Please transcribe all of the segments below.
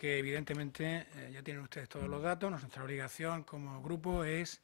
que evidentemente eh, ya tienen ustedes todos los datos. Nuestra obligación como grupo es,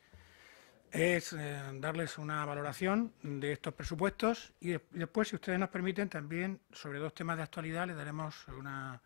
es eh, darles una valoración de estos presupuestos y, después, si ustedes nos permiten, también sobre dos temas de actualidad les daremos una,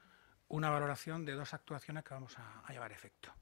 valoración de dos actuaciones que vamos a, llevar a efecto.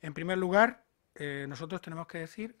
En primer lugar, eh, nosotros tenemos que decir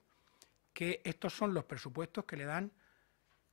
que estos son los presupuestos que le dan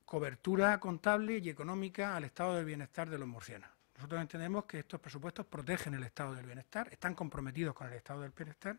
cobertura contable y económica al estado del bienestar de los murcianos. Nosotros entendemos que estos presupuestos protegen el estado del bienestar, están comprometidos con el estado del bienestar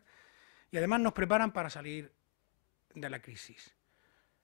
y además nos preparan para salir de la crisis.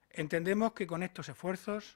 Entendemos que con estos esfuerzos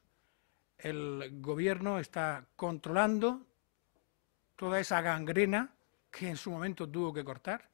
el Gobierno está controlando toda esa gangrena que en su momento tuvo que cortar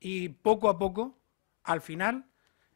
y poco a poco, al final,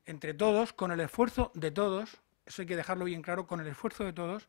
entre todos, con el esfuerzo de todos, eso hay que dejarlo bien claro, con el esfuerzo de todos,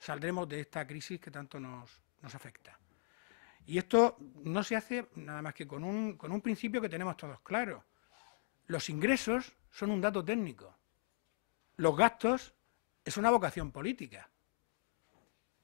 saldremos de esta crisis que tanto nos, nos afecta. Y esto no se hace nada más que con un, con un principio que tenemos todos claro. Los ingresos son un dato técnico. Los gastos es una vocación política.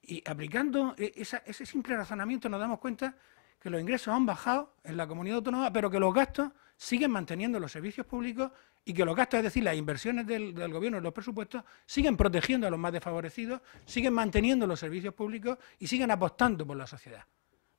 Y aplicando e, ese simple razonamiento nos damos cuenta que los ingresos han bajado en la comunidad autónoma, pero que los gastos siguen manteniendo los servicios públicos y que los gastos, es decir, las inversiones del, gobierno en los presupuestos, siguen protegiendo a los más desfavorecidos, siguen manteniendo los servicios públicos y siguen apostando por la sociedad.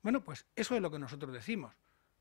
Bueno, pues eso es lo que nosotros decimos,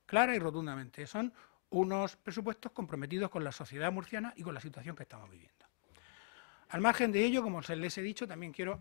clara y rotundamente. Son unos presupuestos comprometidos con la sociedad murciana y con la situación que estamos viviendo. Al margen de ello, como les he dicho, también quiero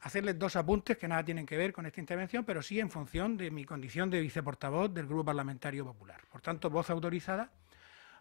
hacerles dos apuntes que nada tienen que ver con esta intervención, pero sí en función de mi condición de viceportavoz del Grupo Parlamentario Popular. Por tanto, voz autorizada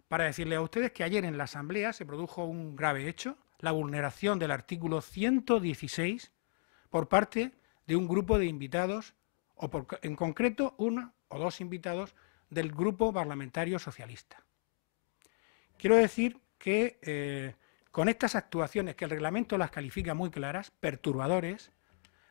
para decirle a ustedes que ayer en la Asamblea se produjo un grave hecho, la vulneración del artículo 116 por parte de un grupo de invitados, o en concreto uno o dos invitados del Grupo Parlamentario Socialista. Quiero decir que eh, con estas actuaciones, que el reglamento las califica muy claras, perturbadores,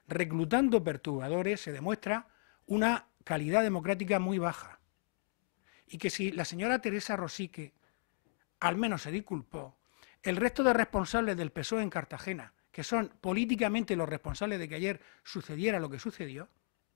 reclutando perturbadores se demuestra una calidad democrática muy baja. Y que si la señora Teresa Rosique al menos se disculpó, el resto de responsables del PSOE en Cartagena, que son políticamente los responsables de que ayer sucediera lo que sucedió,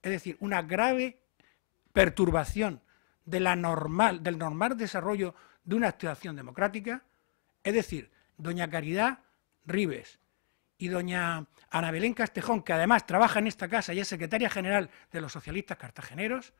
es decir, una grave perturbación de la normal, del normal desarrollo de una actuación democrática, es decir, doña Caridad Ribes y doña Ana Belén Castejón, que además trabaja en esta casa y es secretaria general de los socialistas cartageneros,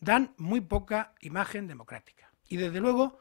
dan muy poca imagen democrática. Y desde luego,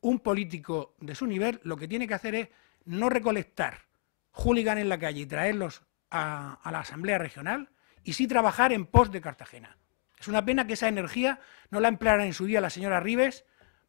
un político de su nivel lo que tiene que hacer es no recolectar hooligan en la calle y traerlos a, a la Asamblea Regional y sí trabajar en pos de Cartagena. Es una pena que esa energía no la empleara en su día la señora Ribes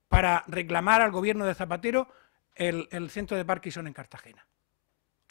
para reclamar al gobierno de Zapatero el, centro de Parkinson en Cartagena.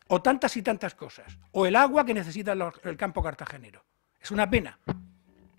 O tantas y tantas cosas. O el agua que necesita el campo cartagenero. Es una pena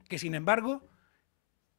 que, sin embargo,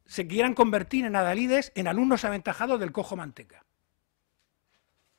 se quieran convertir en adalides en alumnos aventajados del cojo manteca.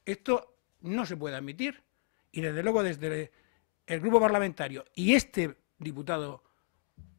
Esto no se puede admitir y desde luego desde el grupo parlamentario y este diputado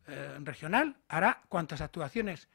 eh, regional hará cuantas actuaciones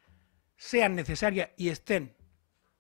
sean necesarias y estén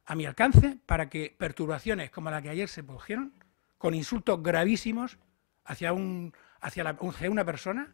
a mi alcance para que perturbaciones como la que ayer se produjeron, con insultos gravísimos hacia, un, hacia, una persona,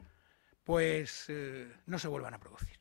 pues eh, no se vuelvan a producir.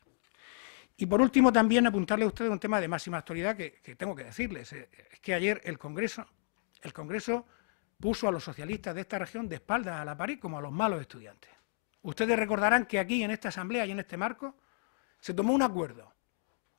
Y por último también apuntarle a ustedes un tema de máxima actualidad que, tengo que decirles. Eh, es que ayer el Congreso, el Congreso puso a los socialistas de esta región de espaldas a la pared como a los malos estudiantes. Ustedes recordarán que aquí en esta asamblea y en este marco se tomó un acuerdo,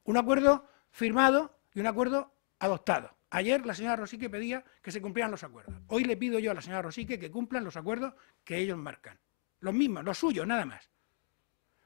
un acuerdo firmado y un acuerdo adoptado. Ayer la señora Rosique pedía que se cumplieran los acuerdos. Hoy le pido yo a la señora Rosique que cumplan los acuerdos que ellos marcan. Los mismos, los suyos, nada más.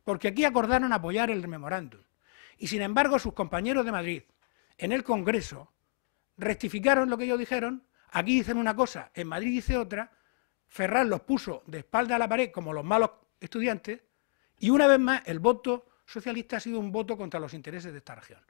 Porque aquí acordaron apoyar el memorándum. Y sin embargo, sus compañeros de Madrid, en el Congreso, rectificaron lo que ellos dijeron. Aquí dicen una cosa, en Madrid dice otra. Ferran los puso de espalda a la pared como los malos estudiantes. Y una vez más, el voto socialista ha sido un voto contra los intereses de esta región.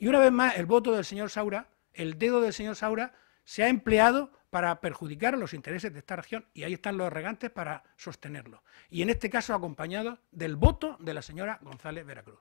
Y una vez más, el voto del señor Saura, el dedo del señor Saura, se ha empleado para perjudicar los intereses de esta región y ahí están los regantes para sostenerlo. Y en este caso acompañado del voto de la señora González Veracruz.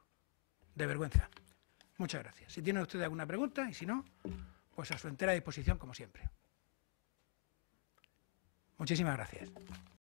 De vergüenza. Muchas gracias. Si tienen ustedes alguna pregunta y si no, pues a su entera disposición como siempre. Muchísimas gracias.